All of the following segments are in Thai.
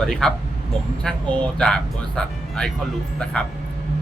วัสดีครับ ผมช่างโอจากบริษัทไอคอนลูฟนะครับ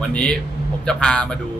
วันนี้ผมจะพามาดู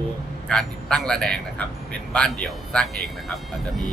การติดตั้งระแนงนะครับ เป็นบ้านเดี่ยวสร้างเองนะครับมันจะมี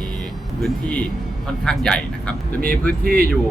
พื้นที่ค่อนข้างใหญ่นะครับ จะมีพื้นที่อยู่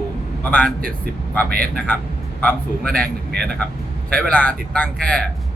ประมาณ 70 กว่าเมตรนะครับ ความสูงระแนง 1 เมตรนะครับ ใช้เวลาติดตั้งแค่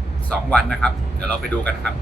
2 วันนะครับ เดี๋ยวเราไปดูกันครับ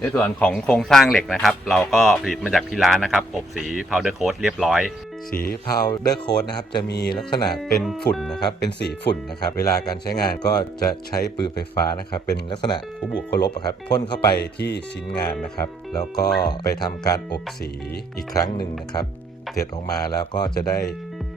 ในส่วนของโครงสร้างเหล็กนะครับ เราก็ผลิตมาจากที่ร้านนะครับอบสี powder coat เรียบร้อย สีพาวเดอร์โค้ดนะครับ จะมีลักษณะเป็นฝุ่นนะครับ เป็นสีฝุ่นนะครับ เวลาการใช้งานก็จะใช้ปืนไฟฟ้านะครับ เป็นลักษณะคู่บวกคู่ลบอะครับพ่นเข้าไปที่ชิ้นงานนะครับ แล้วก็ไปทำการอบสีอีกครั้งหนึ่งนะครับเสร็จออกมาแล้วก็จะได้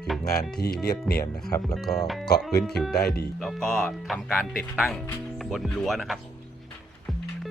ผิวงานที่เรียบเนียนนะครับ แล้วก็เกาะพื้นผิวได้ดี แล้วก็ทำการติดตั้งบนรั้วนะครับ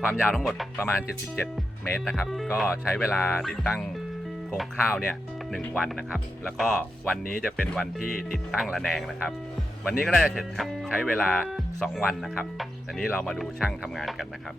ความยาวทั้งหมดประมาณ 77 เมตรนะครับ ก็ใช้เวลาติดตั้งโครงข้าวเนี่ยหนึ่งวันนะครับ แล้วก็วันนี้จะเป็นวันที่ติดตั้งระแนงนะครับ วันนี้ก็ได้เสร็จครับใช้เวลา 2 วันนะครับอันนี้เรามาดูช่างทำงานกันนะครับ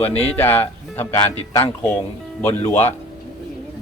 ส่วนนี้จะทำการติดตั้งโครงบนรั้ว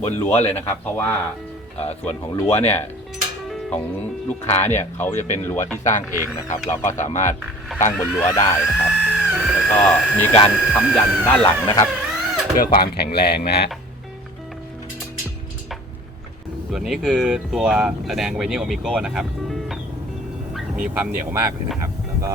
บนรั้วเลยนะครับ เพราะว่าเอ่อส่วนของรั้วเนี่ยของลูกค้าเนี่ยเขาจะเป็นรั้วที่สร้างเองนะครับ เราก็สามารถตั้งบนรั้วได้นะครับ แล้วก็มีการค้ำยันด้านหลังนะครับ เพื่อความแข็งแรงนะฮะ ส่วนนี้คือตัวระแนงไวนิลโอมิโก้นะครับ มีความเหนียวมากเลยนะครับ แล้วก็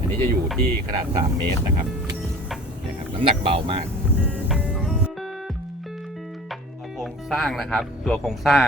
อันนี้จะอยู่ที่ขนาด 3 เมตรนะครับ น้ำหนักเบามากโครงสร้างนะครับ ตัวโครงสร้าง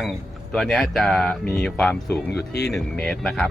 ตัวนี้จะมีความสูงอยู่ที่ 1 เมตรนะครับ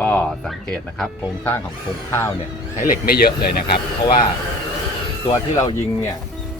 ก็สังเกตนะครับ โครงสร้างของโครงข้าวเนี่ยใช้เหล็กไม่เยอะเลยนะครับ เพราะว่าตัวที่เรายิงเนี่ย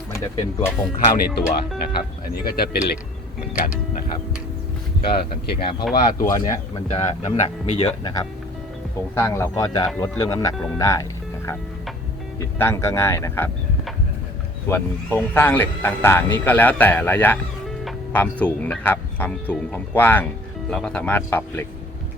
มันจะเป็นตัวโครงข้าวในตัวนะครับ อันนี้ก็จะเป็นเหล็กเหมือนกันนะครับ ก็สังเกตงานเพราะว่าตัวเนี้ยมันจะน้ำหนักไม่เยอะนะครับ โครงสร้างเราก็จะลดเรื่องน้ำหนักลงได้นะครับ ติดตั้งก็ง่ายนะครับ ส่วนโครงสร้างเหล็กต่างๆ นี้ก็แล้วแต่ระยะความสูงนะครับ ความสูงความกว้าง เราก็สามารถปรับเหล็ก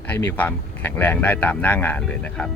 ให้มีความแข็งแรงได้ตามหน้างานเลยนะครับ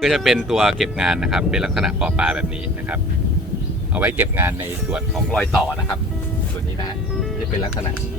ก็จะเป็นตัวเก็บงานนะครับ เป็นลักษณะปอปลาแบบนี้นะครับ เอาไว้เก็บงานในส่วนของรอยต่อนะครับส่วนนี้นะจะเป็นลักษณะนี้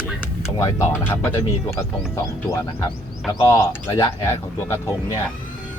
ตรงรอยต่อนะครับ ก็จะมีตัวกระทง 2 ตัวนะครับ แล้วก็ระยะแอดของตัวกระทงเนี่ย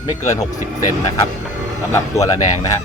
ไม่เกิน 60เซนนะครับสำหรับตัวระแนงนะฮะ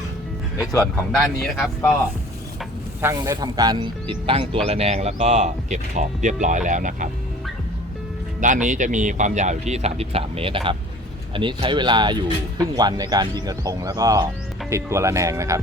ในส่วนของด้านนี้นะครับก็ช่างได้ทำการติดตั้งตัวระแนง แล้วก็เก็บขอบเรียบร้อยแล้วนะครับ ด้านนี้จะมีความยาวอยู่ที่ 33 เมตรนะครับ อันนี้ใช้เวลาอยู่ครึ่งวันในการยิงกระทงแล้วก็ติดตัวระแนงนะครับ